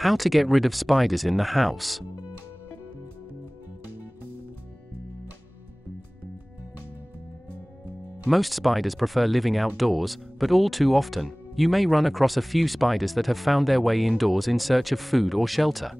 How to get rid of spiders in the house. Most spiders prefer living outdoors, but all too often, you may run across a few spiders that have found their way indoors in search of food or shelter.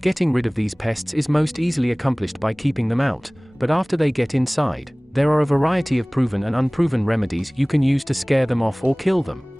Getting rid of these pests is most easily accomplished by keeping them out, but after they get inside, there are a variety of proven and unproven remedies you can use to scare them off or kill them.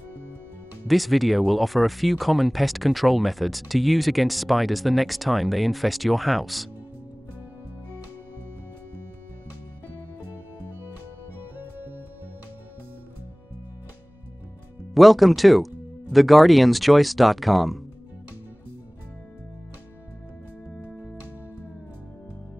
This video will offer a few common pest control methods to use against spiders the next time they infest your house. Welcome to theguardianschoice.com.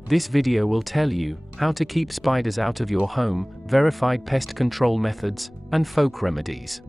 This video will tell you how to keep spiders out of your home, verified pest control methods, and folk remedies.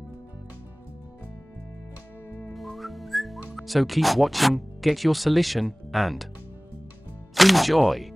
So keep watching, get your solution, and enjoy!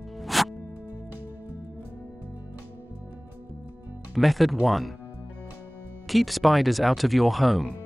Method 1 Keep spiders out of your home.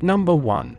Number 1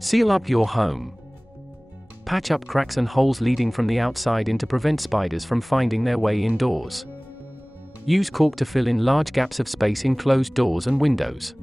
Seal up your home. Patch up cracks and holes leading from the outside in to prevent spiders from finding their way indoors. Use caulk to fill in large gaps of space in closed doors and windows.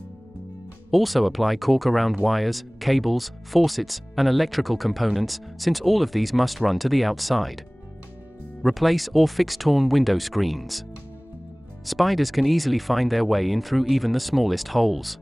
Also apply caulk around wires, cables, faucets, and electrical components, since all of these must run to the outside. Replace or fix torn window screens. Spiders can easily find their way in through even the smallest holes.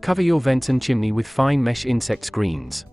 Cover your vents and chimney with fine mesh insect screens.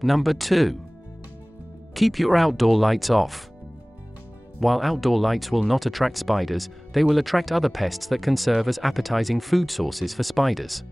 Number 2. Keep your outdoor lights off. While outdoor lights will not attract spiders, they will attract other pests that can serve as appetizing food sources for spiders.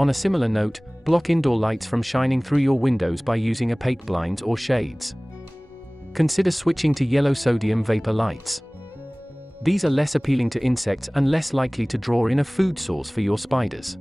On a similar note, block indoor lights from shining through your windows by using opaque blinds or shades. Consider switching to yellow sodium vapor lights. These are less appealing to insects and less likely to draw in a food source for your spiders.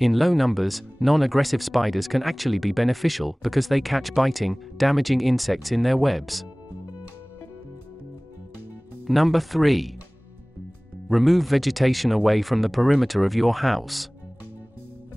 In low numbers, non-aggressive spiders can actually be beneficial because they catch biting, damaging insects in their webs. Number 3. Remove vegetation away from the perimeter of your house.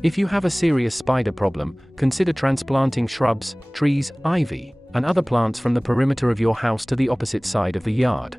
If you have a serious spider problem, consider transplanting shrubs, trees, ivy, and other plants from the perimeter of your house to the opposite side of the yard.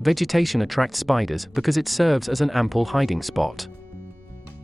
Vegetation attracts spiders because it serves as an ample hiding spot.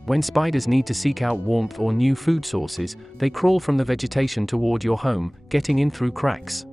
When spiders need to seek out warmth or new food sources, they crawl from the vegetation toward your home, getting in through cracks.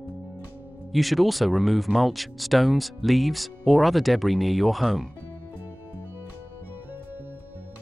You should also remove mulch, stones, leaves, or other debris near your home.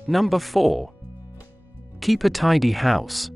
Number 4. Keep a tidy house.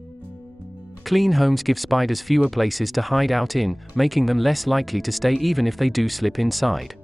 Clean homes give spiders fewer places to hide out in, making them less likely to stay even if they do slip inside.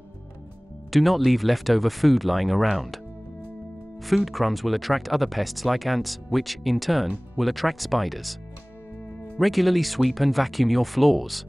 Do not leave leftover food lying around. Food crumbs will attract other pests like ants, which, in turn, will attract spiders. Regularly sweep and vacuum your floors.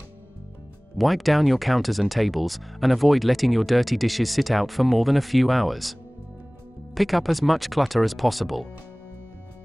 Wipe down your counters and tables, and avoid letting your dirty dishes sit out for more than a few hours. Pick up as much clutter as possible.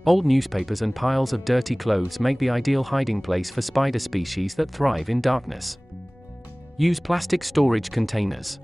Old newspapers and piles of dirty clothes make the ideal hiding place for spider species that thrive in darkness. Use plastic storage containers.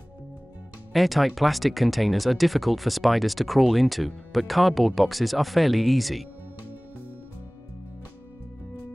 Airtight plastic containers are difficult for spiders to crawl into, but cardboard boxes are fairly easy.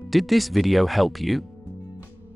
Did this video help you?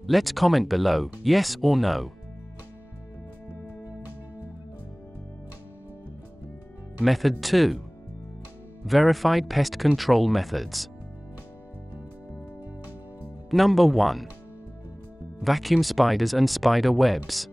Let's comment below, yes or no. Method 2. Verified pest control methods. Number 1. Vacuum spiders and spider webs.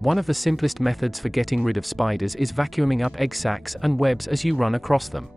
One of the simplest methods for getting rid of spiders is vacuuming up egg sacs and webs as you run across them.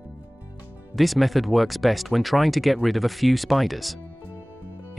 This method works best when trying to get rid of a few spiders.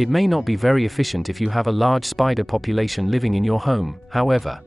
It may not be very efficient if you have a large spider population living in your home, however.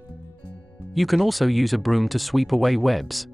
You can also use a broom to sweep away webs.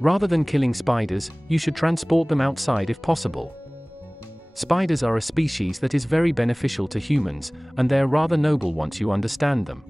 Rather than killing spiders, you should transport them outside if possible. Spiders are a species that is very beneficial to humans, and they're rather noble once you understand them.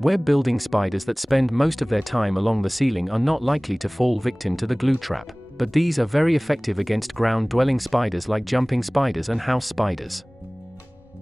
Web building spiders that spend most of their time along the ceiling are not likely to fall victim to the glue trap, but these are very effective against ground dwelling spiders like jumping spiders and house spiders.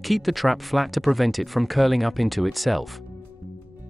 Keep the trap flat to prevent it from curling up into itself.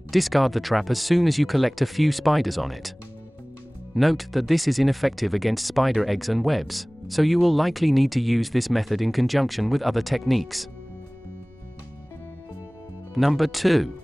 Discard the trap as soon as you collect a few spiders on it. Note that this is ineffective against spider eggs and webs, so you will likely need to use this method in conjunction with other techniques. Number 2.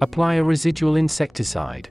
Apply a residual insecticide.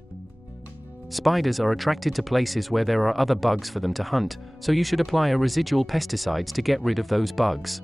Spiders are attracted to places where there are other bugs for them to hunt, so you should apply a residual pesticides to get rid of those bugs.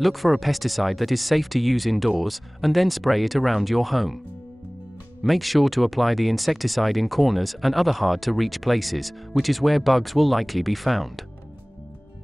Look for a pesticide that is safe to use indoors, and then spray it around your home. Make sure to apply the insecticide in corners and other hard to reach places, which is where bugs will likely be found.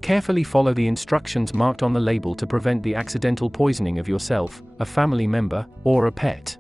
Carefully follow the instructions marked on the label to prevent the accidental poisoning of yourself, a family member, or a pet.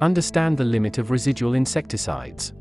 Understand the limit of residual insecticides.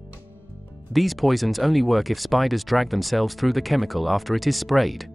These poisons only work if spiders drag themselves through the chemical after it is sprayed.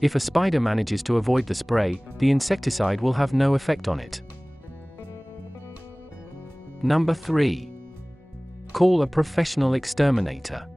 If a spider manages to avoid the spray, the insecticide will have no effect on it. Number 3. Call a professional exterminator.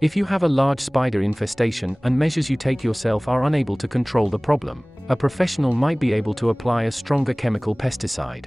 If you have a large spider infestation and measures you take yourself are unable to control the problem, a professional might be able to apply a stronger chemical pesticide.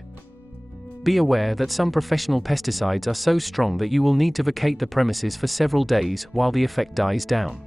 Be aware that some professional pesticides are so strong that you will need to vacate the premises for several days while the effect dies down.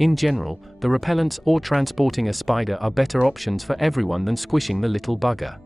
In general, the repellents or transporting a spider are better options for everyone than squishing the little bugger.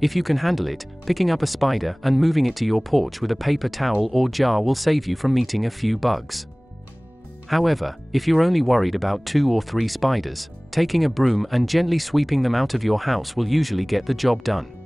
If you can handle it, picking up a spider and moving it to your porch with a paper towel or jar will save you from meeting a few bugs. However, if you're only worried about two or three spiders, taking a broom and gently sweeping them out of your house will usually get the job done.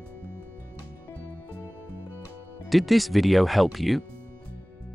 Did this video help you?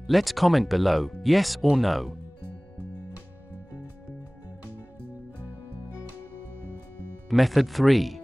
Let's comment below, yes or no. Method 3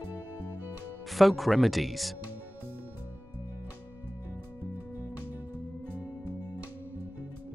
Folk remedies.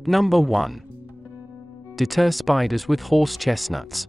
Number 1. Deter spiders with horse chestnuts.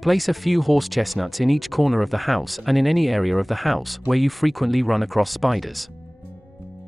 Place a few horse chestnuts in each corner of the house and in any area of the house where you frequently run across spiders.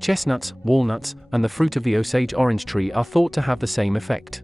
Chestnuts, walnuts, and the fruit of the Osage orange tree are thought to have the same effect.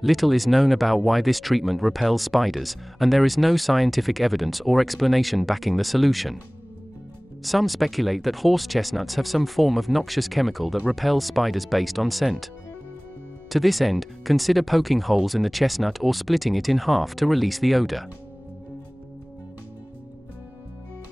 Little is known about why this treatment repels spiders, and there is no scientific evidence or explanation backing the solution. Some speculate that horse chestnuts have some form of noxious chemical that repels spiders based on scent. To this end, consider poking holes in the chestnut or splitting it in half to release the odor.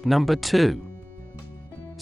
Number 2.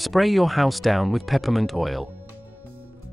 Spray your house down with peppermint oil.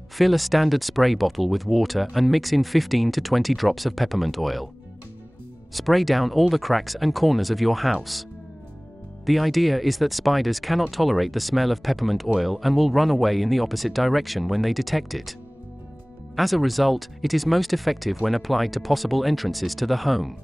Fill a standard spray bottle with water and mix in 15 to 20 drops of peppermint oil. Spray down all the cracks and corners of your house. The idea is that spiders cannot tolerate the smell of peppermint oil and will run away in the opposite direction when they detect it. As a result, it is most effective when applied to possible entrances to the home.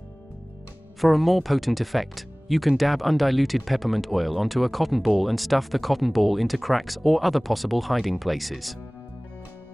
For a more potent effect, you can dab undiluted peppermint oil onto a cotton ball and stuff the cotton ball into cracks or other possible hiding places.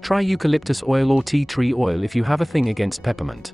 Try eucalyptus oil or tea tree oil if you have a thing against peppermint.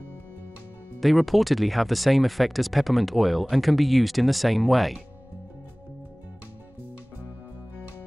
They reportedly have the same effect as peppermint oil and can be used in the same way.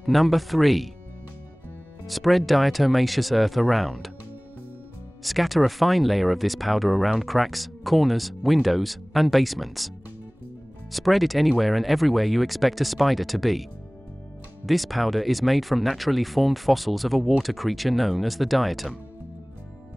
Number 3. Spread diatomaceous earth around. Scatter a fine layer of this powder around cracks, corners, windows, and basements. Spread it anywhere and everywhere you expect a spider to be. This powder is made from naturally formed fossils of a water creature known as the diatom.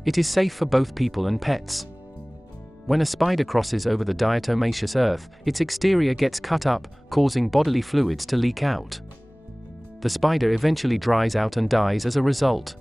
It is safe for both people and pets. When a spider crosses over the diatomaceous earth, its exterior gets cut up, causing bodily fluids to leak out. The spider eventually dries out and dies as a result.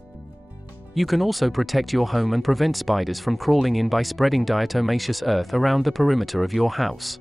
You can also protect your home and prevent spiders from crawling in by spreading diatomaceous earth around the perimeter of your house.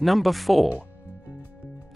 Number 4.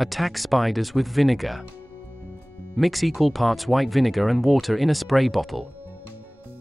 Attack spiders with vinegar. Mix equal parts white vinegar and water in a spray bottle.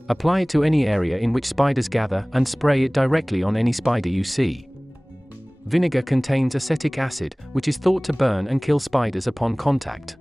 Apply it to any area in which spiders gather and spray it directly on any spider you see. Vinegar contains acetic acid, which is thought to burn and kill spiders upon contact.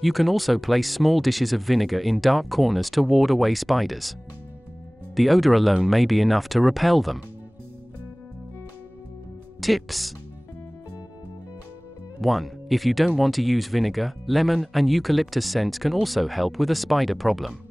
You can also place small dishes of vinegar in dark corners to ward away spiders. The odor alone may be enough to repel them. Tips 1. If you don't want to use vinegar, lemon and eucalyptus scents can also help with a spider problem.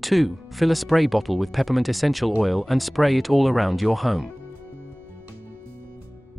2. Fill a spray bottle with peppermint essential oil and spray it all around your home.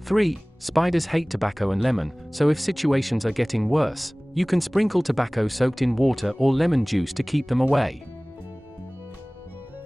3. Spiders hate tobacco and lemon, so if situations are getting worse, You can sprinkle tobacco soaked in water or lemon juice to keep them away.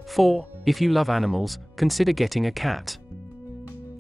4. If you love animals, consider getting a cat.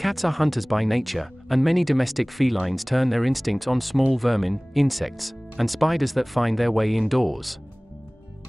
Cats are hunters by nature, and many domestic felines turn their instincts on small vermin, insects, and spiders that find their way indoors.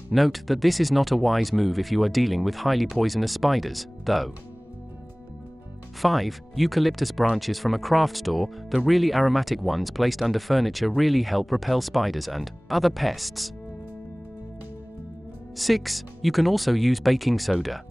Note that this is not a wise move if you are dealing with highly poisonous spiders, though. 5. Eucalyptus branches from a craft store, the really aromatic ones placed under furniture really help repel spiders and other pests. 6. You can also use baking soda.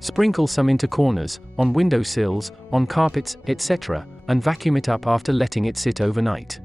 Sprinkle some into corners, on window sills, on carpets, etc., and vacuum it up after letting it sit overnight.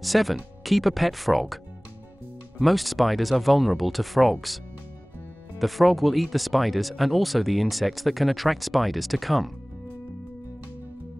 7. Keep a pet frog. Most spiders are vulnerable to frogs. The frog will eat the spiders and also the insects that can attract spiders to come.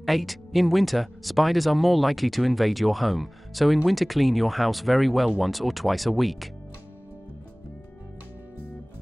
8. In winter, spiders are more likely to invade your home, so in winter clean your house very well once or twice a week.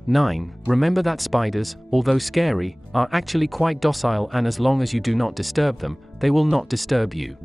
9. Remember that spiders, although scary, are actually quite docile and as long as you do not disturb them, they will not disturb you.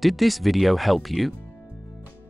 Did this video help you?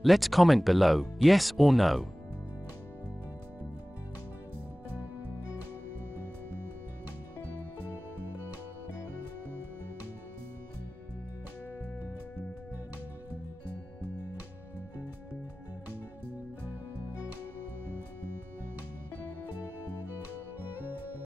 Let's comment below, yes or no.